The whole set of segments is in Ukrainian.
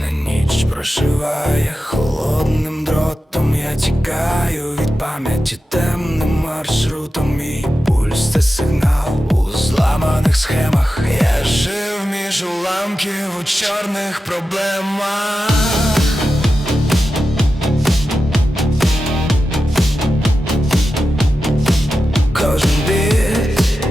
Мене ніч прошиває холодним дротом. Я тікаю від пам'яті темним маршрутом. Мій пульс це сигнал у зламаних схемах. Я жив між уламків у чорних проблемах.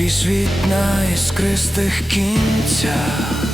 Свій світ на іскристих кінцях.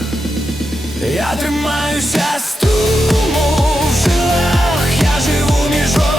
Я тримаюся струму в жилах, я живу між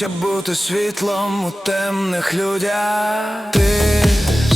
Я бути світлом у темних людях. Ти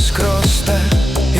скросте,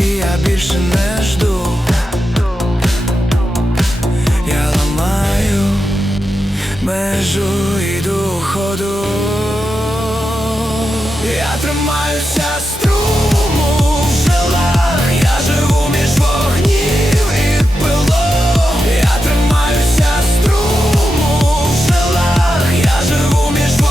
і я більше не жду. Я ламаю межу йду ходу. Я тримаюся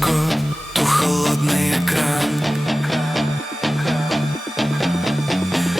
кот у холодний екран.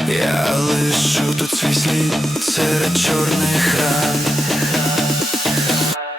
Я лишу тут свій слід серед чорних ран.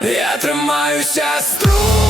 Я тримаюся струн